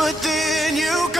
but then you go.